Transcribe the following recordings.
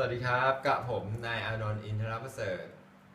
สวัสดีครับกับผมนายอานนท์อินทรประเสริฐ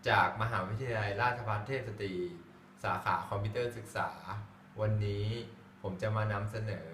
จากมหาวิทยาลัยราชภัฏเทพสตรี สาขาคอมพิวเตอร์ศึกษา วันนี้ผมจะมานำเสนอ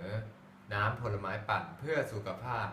น้ำผลไม้ปั่นเพื่อสุขภาพ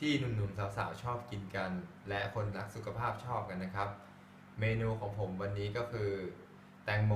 ที่หนุ่มๆสาวๆชอบกินกัน และคนรักสุขภาพชอบกันนะครับ เมนูของผมวันนี้ก็คือ แตงโม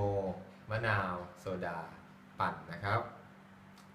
มะนาว โซดา ปั่นนะครับ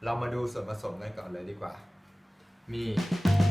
เรามาดูส่วนผสมกันก่อนเลยดีกว่า มี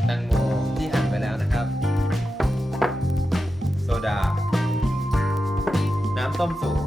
แตงโมที่หั่นไปแล้วนะครับ ต้มสุก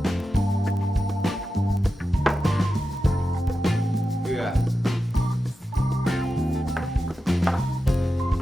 เกลือ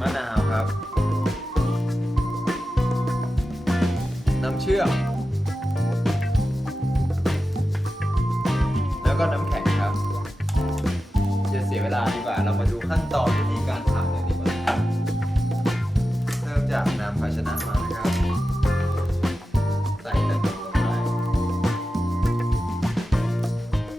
มะนาวครับ น้ำเชื่อม แล้วก็น้ำแข็งครับ จะเสียเวลาดีกว่า เรามาดูขั้นตอนวิธีการทำ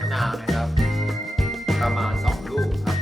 มะนาวนะครับ ประมาณ 2 ลูกครับ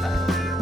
ใส่ลงไปเลย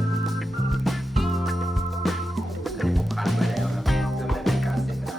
อันนี้ผมคั้นไว้แล้วครับเพื่อไม่เป็นการเสียเวลา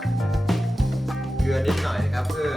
เกลือนิดหน่อยนะครับเพื่อ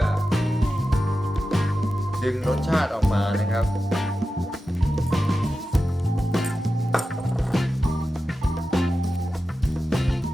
ดึงรสชาติออกมานะครับ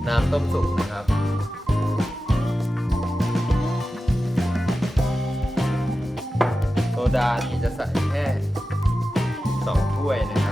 น้ำต้มสุกนะครับ ดานี่จะใส่แค่สองถ้วยนะครับ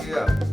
แ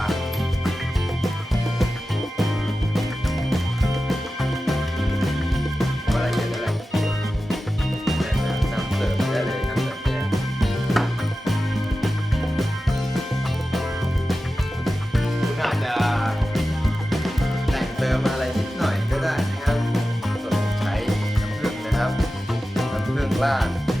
น้ำผึ้ง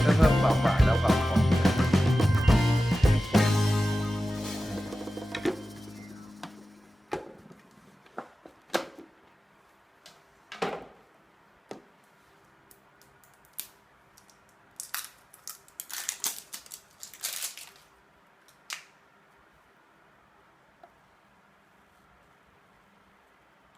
เพื่อเพิ่มความหวานและความหอม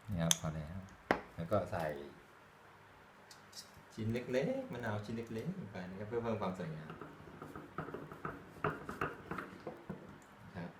นี่ครับพอแล้ว แล้วก็ใส่ ชิ้นเล็กๆมะนาวชิ้นเล็กๆลงไปนะครับเพื่อเพิ่มความสวยงามครับ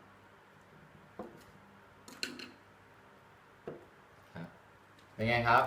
ครับเป็นไงครับ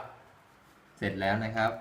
เสร็จแล้วนะครับ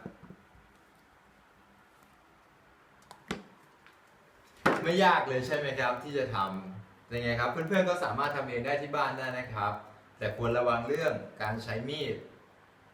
ไม่ยากเลยใช่ไหมครับ ที่จะทำเป็นไงครับ เพื่อนๆก็สามารถทำเองได้ที่บ้านได้นะครับ แต่ควรระวังเรื่องการใช้มีด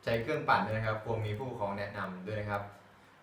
ใช้เครื่องปั่นด้วยนะครับควรมีผู้ปกครองแนะนำด้วยนะครับ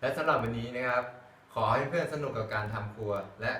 และสำหรับวันนี้นะครับ ขอให้เพื่อนสนุกกับการทำครัว และ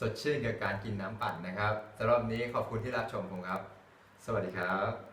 สดชื่นกับการกินน้ำปั่นนะครับสำหรับวันนี้ขอบคุณที่รับชมผมครับ สวัสดีครับ